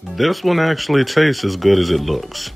This one actually tastes as good as it looks.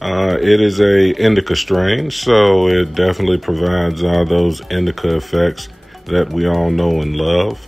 Uh, it is a indica strain, so it definitely provides those indica effects that we all know and love.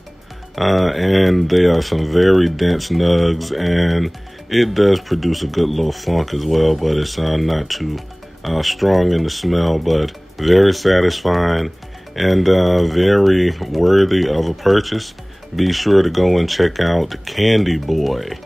Uh, and they are some very dense nugs, and it does produce a good little funk as well, but it's uh, not too uh, strong in the smell, but very satisfying and uh, very worthy of a purchase. Be sure to go and check out the Kandy Boy,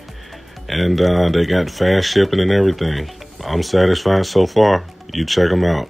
and uh, they got fast shipping and everything. I'm satisfied so far. You check them out.